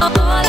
all